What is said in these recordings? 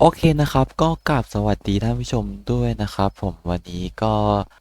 โอเคนะครับก็กราบสวัสดีท่านผู้ชมด้วยนะครับ ผมวันนี้ก็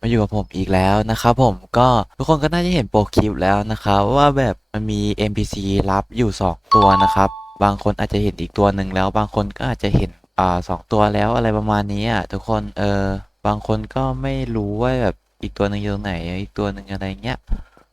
มาอยู่กับผมอีกแล้วนะครับผมก็ทุกคนก็น่าจะเห็นโปรคลิปแล้วนะครับว่าแบบมันมี NPC รับอยู่ 2 ตัวนะครับ บางคนอาจจะเห็นอีกตัวหนึ่งแล้ว บางคนก็อาจจะเห็นอ่าสองตัวแล้วอะไรประมาณนี้อะทุกคนเออบางคนก็ไม่รู้ว่าแบบอีกตัวหนึ่งอยู่ตรงไหนอีกตัวหนึ่งอะไรเงี้ย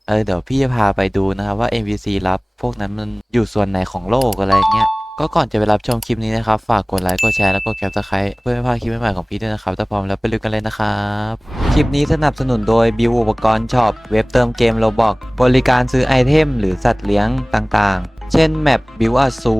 เออเดี๋ยวพี่จะพาไปดูนะครับว่า NPC รับพวกนั้นมันอยู่ส่วนไหนของโลกอะไรเงี้ย ก็ก่อนจะไปรับชมคลิปนี้นะครับ ฝากกดไลค์ กดแชร์แล้วก็แคปสไครต์เพื่อไม่พลาดคลิปใหม่ๆของพี่ด้วยนะครับถ้าพร้อมแล้วไปลุยกันเลยนะครับ คลิปนี้สนับสนุนโดยบิวอุปกรณ์ช็อปเว็บเติมเกมโลบอกบริการซื้อไอเทม หรือสัตว์เลี้ยงต่างๆ เช่นแมปบิวอาซู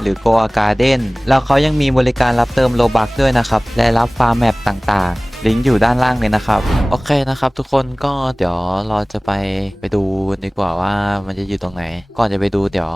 หรือโกอาการ์เด้นแล้วเขายังมีบริการรับเติมโลบักด้วยนะครับและรับฟาร์มแมปต่างๆ ลิงก์อยู่ด้านล่างเลยนะครับ โอเคนะครับทุกคนก็เดี๋ยวเราจะไปไปดูดีกว่าว่ามันจะอยู่ตรงไหน ก่อนจะไปดูเดี๋ยว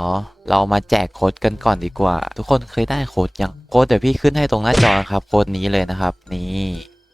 เรามาแจกโค้ดกันก่อนดีกว่า ทุกคนเคยได้โค้ดยังโค้ดเดี๋ยวพี่ขึ้นให้ตรงหน้าจอครับโค้ดนี้เลยนะครับ นี่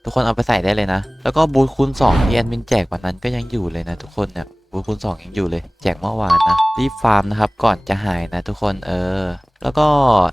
ทุกคนเอาไปใส่ได้เลยนะ แล้วก็บูทคูณ2ที่แอดมินแจกวันนั้นก็ยังอยู่เลยนะทุกคนเนี่ย บูธคูณ2ยังอยู่เลย แจกเมื่อวานนะ รีบฟาร์มนะครับก่อนจะหายนะทุกคนเออ แล้วก็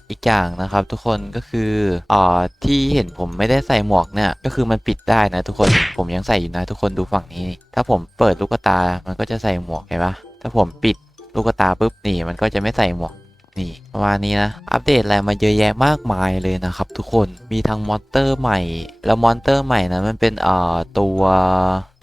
อีกอย่างนะครับ ทุกคนก็คืออ่อที่เห็นผมไม่ได้ใส่หมวกเนี่ยก็คือมันปิดได้นะทุกคนผมยังใส่อยู่นะ ทุกคนดูฝั่งนี้ ถ้าผมเปิดลูกตา มันก็จะใส่หมวกเห็นปะถ้าผมปิดลูกตาปุ๊บนี่มันก็จะไม่ใส่หมวก นี่ประมาณนี้นะ อัปเดตอะไรมาเยอะแยะมากมายเลยนะครับทุกคนมีทั้งมอนเตอร์ใหม่ แล้วมอนเตอร์ใหม่นะมันเป็นเอ่อตัว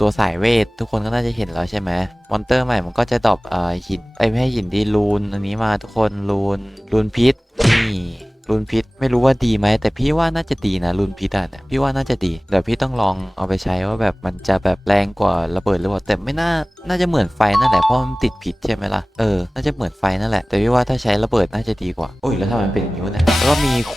ตัวสายเวท ทุกคนก็น่าจะเห็นแล้วใช่ไหมมอนเตอร์ใหม่มันก็จะดรอปเอ่อหินไอ้ไม่ให้หินดีรูนอันนี้มาทุกคนรูนรูนพิษนี่ รูนพิษไม่รู้ว่าดีไหมแต่พี่ว่าน่าจะดีนะรูนพิษอะเนี่ยพี่ว่าน่าจะดีเดี๋ยวพี่ต้องลองเอาไปใช้ว่าแบบมันจะแบบแรงกว่าระเบิดหรือเปล่าแต่ไม่น่าน่าจะเหมือนไฟนั่นแหละเพราะมันติดพิษใช่ไหมล่ะเออน่าจะเหมือนไฟนั่นแหละแต่พี่ว่าถ้าใช้ระเบิดน่าจะดีกว่าอุ้ยแล้วทำไมมันเป็นอย่างนี้วะเนี่ยแล้วก็มีเค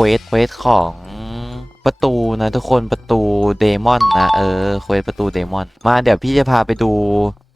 วสเควสของประตูนะทุกคนประตูเดมอนนะเออเควสประตูเดมอน มาเดี๋ยวพี่จะพาไปดู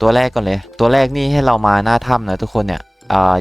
ตัวแรกก่อนเลย ตัวแรกนี่ให้เรามาหน้าถ้ำนะทุกคนเนี่ย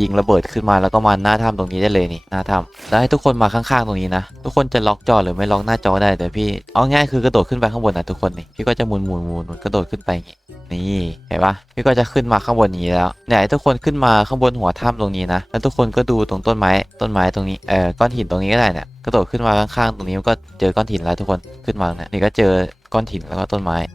ยิงระเบิดขึ้นมาแล้วก็มาหน้าถ้ำตรงนี้ได้เลยนี่หน้าถ้ำแล้วให้ทุกคนมาข้างๆตรงนี้นะ ทุกคนจะล็อกจอหรือไม่ล็อกหน้าจอได้เดี๋ยวพี่เอาง่ายคือกระโดดขึ้นไปข้างบนนะทุกคนนี่พี่ก็จะหมุนหมุนหมุนกระโดดขึ้นไปอย่างงี้นี่เห็นปะพี่ก็จะขึ้นมาข้างบนนี้แล้วเนี่ยให้ทุกคนขึ้นมาข้างบนหัวถ้ำตรงนี้นะแล้วทุกคนก็ดูตรงต้นไม้ต้นไม้ตรงนี้เอ่อก้อนหินตรงนี้ก็ได้เนี่ยกระโดดขึ้นมาข้างๆตรงนี้ก็เจอก้อนหินแล้วทุกคนขึ้นมาเนี่ยนี่ก็เจอก้อนหินแล้วก็ต้นไม้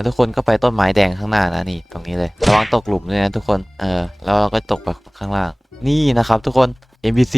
แล้วทุกคนก็ไปต้นไม้แดงข้างหน้านะนี่ตรงนี้เลยระวังตกหลุมด้วยนะทุกคนเออแล้วเราก็ตกไปข้างล่าง นี่นะครับทุกคน NPC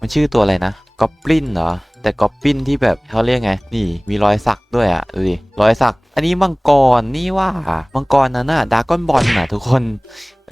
มันชื่อตัวอะไรนะกอบลินเหรอแต่กอบลินที่แบบเขาเรียกไง นี่มีรอยสักด้วยอะดูดิรอยสัก อันนี้มังกรนี่ว่ามังกรนั้นน่ะดากอนบอลน่ะทุกคน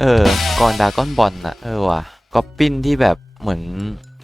เออมังกรดากอนบอลน่ะเออว่ะกอบลินที่แบบเหมือน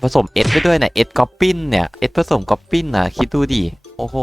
ผสมเอสไปด้วยนะเอสกอบลินเนี่ยเอสผสมกอบลินน่ะคิดดูดิ โอ้โห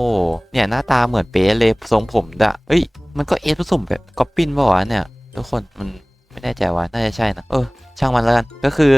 เนี่ยหน้าตาเหมือนเป๊ะเลยทรงผมดะเอ้ย มันก็เอสผสมแบบกอบลินป่าวะเนี่ย ทุกคน มันไม่แน่ใจว่าน่าจะใช่นะ เออ ช่างมันแล้วกัน ก็คือ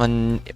มัน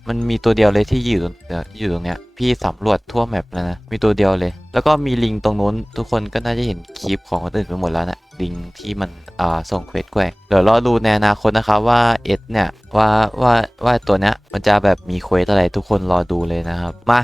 มันมีตัวเดียวเลยที่อยู่ตรงเอ่ออยู่ตรงเนี้ย พี่สำรวจทั่วแมปแล้วนะ มีตัวเดียวเลย แล้วก็มีลิงตรงนู้น ทุกคนก็น่าจะเห็นคลิปของคนอื่นไปหมดแล้วนะลิงที่มันอ่าส่งเควสแกว่งเดี๋ยวรอดูในอนาคตนะครับว่าเอสเนี่ยว่าว่าว่าตัวเนี้ยมันจะแบบมีเควสอะไรทุกคนรอดูเลยนะครับ มา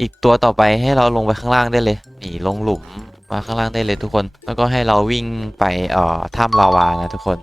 อีกตัวต่อไปให้เราลงไปข้างล่างได้เลยนี่ลงหลุมมาข้างล่างได้เลยทุกคน แล้วก็ให้เราวิ่งไปเอ่อถ้ำลาวานะทุกคน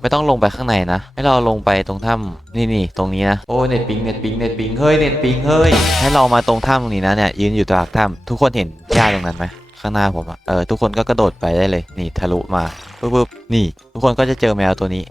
ไม่ต้องลงไปข้างในนะ ให้เราลงไปตรงถ้ำนี่นี่ตรงนี้นะโอ้เน็ตปิงเน็ตปิงเน็ตปิงเฮ้ยเน็ตปิงเฮ้ยให้เรามาตรงถ้ำตรงนี้นะเนี่ยยืนอยู่ตรงถ้ำทุกคนเห็นหญ้าตรงนั้นไหมข้างหน้าผมอะเออทุกคนก็กระโดดไปได้เลย นี่ทะลุมาปุ๊บปุ๊บนี่ ทุกคนก็จะเจอแมวตัวนี้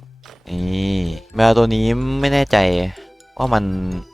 นี่แมวตัวนี้ไม่แน่ใจว่ามัน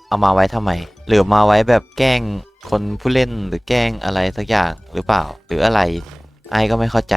เอามาไว้ทำไม หรือมาไว้แบบแกล้งคนผู้เล่นหรือแกล้งอะไรสักอย่างหรือเปล่า หรืออะไรไอ้ก็ไม่เข้าใจ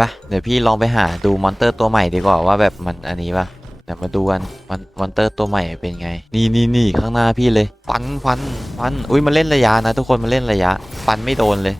ปะเดี๋ยวพี่ลองไปหาดูมอนเตอร์ตัวใหม่ดีกว่าว่าแบบมันอันนี้ปะเดี๋ยวมาดูกันมอนมอนเตอร์ตัวใหม่เป็นไง นี่นี่นี่ข้างหน้าพี่เลยฟันฟันฟันอุ้ยมันเล่นระยะนะทุกคนมันเล่นระยะฟันไม่โดนเลย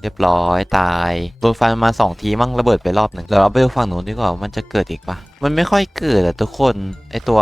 เรียบร้อยตายโดนฟันมาสองทีมั่งระเบิดไปรอบหนึ่งเดี๋ยวเราไปดูฝั่งนู้นดีกว่าว่ามันจะเกิดอีกปะ มันไม่ค่อยเกิดอะทุกคนไอตัว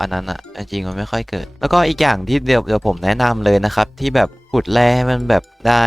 อันนั้นอะจริงๆมันไม่ค่อยเกิด แล้วก็อีกอย่างที่เดี๋ยวเดี๋ยวผมแนะนำเลยนะครับ ที่แบบขุดแร่มันแบบได้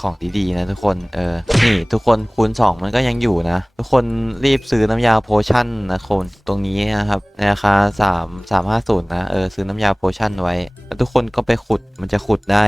ของดีๆนะทุกคนเออนี่ทุกคนคูณ 2 มันก็ยังอยู่นะ ทุกคนรีบซื้อน้ำยาโพชั่นนะคนตรงนี้นะครับในราคา3 3 5 0นะเออซื้อน้ำยาโพชั่นไว้แล้วทุกคนก็ไปขุดมันจะขุดได้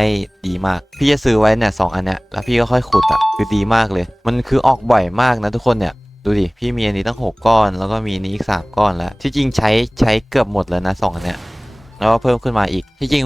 ดีมาก พี่จะซื้อไว้เนี่ยสองอันเนี่ยแล้วพี่ก็ค่อยขุดอะคือดีมากเลย มันคือออกบ่อยมากนะทุกคนเนี่ย ดูดิ พี่มีอันนี้ตั้ง 6 ก้อน แล้วก็มีอันนี้อีก 3 ก้อนแล้ว ที่จริงใช้ใช้เกือบหมดแล้วนะสองอันเนี้ย แล้วก็เพิ่มขึ้นมาอีก ที่จริง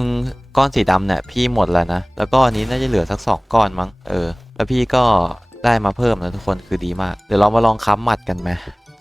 ก้อนสีดำเนี่ยพี่หมดแล้วนะ แล้วก็อันนี้น่าจะเหลือสักสองก้อนมั้ง เออ แล้วพี่ก็ได้มาเพิ่มนะทุกคนคือดีมาก เดี๋ยวเรามาลองค้ำหมัดกันไหม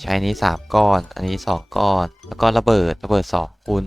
ใช้นี้ 3 ก้อน อันนี้ 2 ก้อน แล้วก็ระเบิดระเบิด2คูณ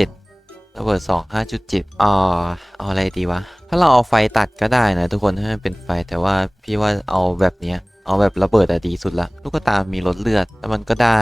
5.7ระเบิด2 5.7อ่าเอาอะไรดีวะ ถ้าเราเอาไฟตัดก็ได้นะทุกคนให้มันเป็นไฟแต่ว่าพี่ว่าเอาแบบเนี้ย เอาแบบระเบิดอะดีสุดละลูกตามีลดเลือดแล้วมันก็ได้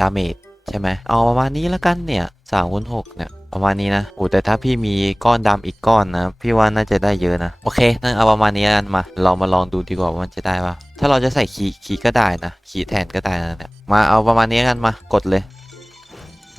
ดาเมจใช่ไหมเอาประมาณนี้แล้วกันเนี่ยสามคูณหกเนี่ยประมาณนี้นะโอ้แต่ถ้าพี่มีก้อนดำอีกก้อนนะ พี่ว่าน่าจะได้เยอะนะ โอเคนั่นเอาประมาณนี้กันมา เรามาลองดูดีกว่าว่ามันจะได้ปะถ้าเราจะใส่ขีขีก็ได้นะ ขีแทนก็ได้นะเนี่ย มาเอาประมาณนี้กันมา กดเลย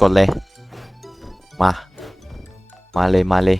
กดเลย มา มาเลยมาเลย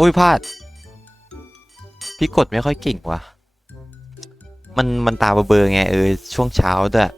อุ้ยพลาด พี่กดไม่ค่อยเก่งว่ะ มันมันตาเบลอๆไงเออช่วงเช้าด้วย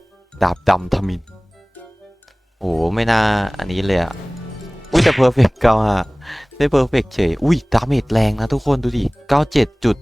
ดาบดำทมิน โอ้ไม่น่าอันนี้เลยอะอุ้ยแต่เพอร์เฟกต์เก้าฮะได้เพอร์เฟกต์เฉย อุ้ยดาเมจแรงนะทุกคนดูดิเก้าเจ็ดจุด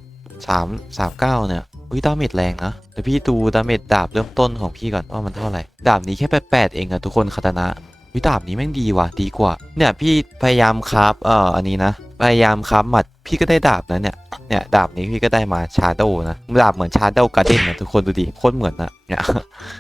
สามสามเก้าเนี่ย อุ้ยดาเมจแรงนะเดี๋ยวพี่ดูดาเมจดาบเริ่มต้นของพี่ก่อนว่ามันเท่าไหร่ ดาบนี้แค่แปดแปดเองอะทุกคนคาตานะวิดาบนี้แม่งดีว่ะดีกว่า เนี่ยพี่พยายามคราฟเอ่ออันนี้นะ พยายามคราฟหมัดพี่ก็ได้ดาบนะเนี่ยเนี่ยดาบนี้พี่ก็ได้มาชาโดนะดาบเหมือนชาโดการ์เด้นนะทุกคนดูดิโคตรเหมือนนะเนี่ย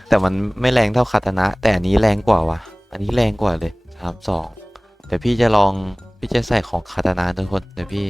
แต่มันไม่แรงเท่าคาตานะ แต่อันนี้แรงกว่าว่ะอันนี้แรงกว่าเลยสามสองเดี๋ยวพี่จะลองพี่จะใส่ของคาตานะทุกคนเดี๋ยวพี่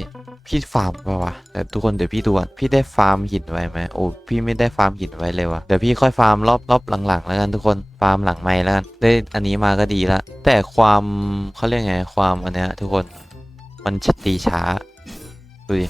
พี่ฟาร์มป่าวะแต่ทุกคนเดี๋ยวพี่ดูก่อนพี่ได้ฟาร์มหินไว้ไหมโอ้พี่ไม่ได้ฟาร์มหินไว้เลยว่ะเดี๋ยวพี่ค่อยฟาร์มรอบรอบหลังๆแล้วกันทุกคนฟาร์มหลังไม่แล้วกันได้อันนี้มาก็ดีละแต่ความเขาเรียกไงความอันเนี้ยทุกคน มันตีช้า ดูดิ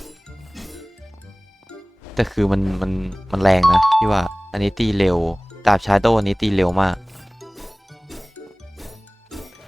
แต่คือมันมันมันแรงนะพี่ว่า อันนี้ตีเร็ว ดาบชาโดอันนี้ตีเร็วมาก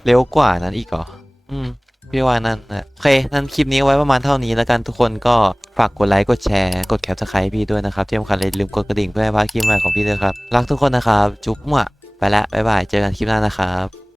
เร็วกว่านั้นอีกเหรอ อืมพี่ว่านั่นนะโอเค นั่นคลิปนี้ไว้ประมาณเท่านี้แล้วกันทุกคนก็ฝากกดไลค์ กดแชร์ กดแคปสไครต์พี่ด้วยนะครับที่สำคัญเลยลืมกดกระดิ่งเพื่อให้พลาดคลิปใหม่ของพี่ด้วยครับ รักทุกคนนะครับ จุ๊บมั่วไปละบ๊ายบาย เจอกันคลิปหน้านะครับ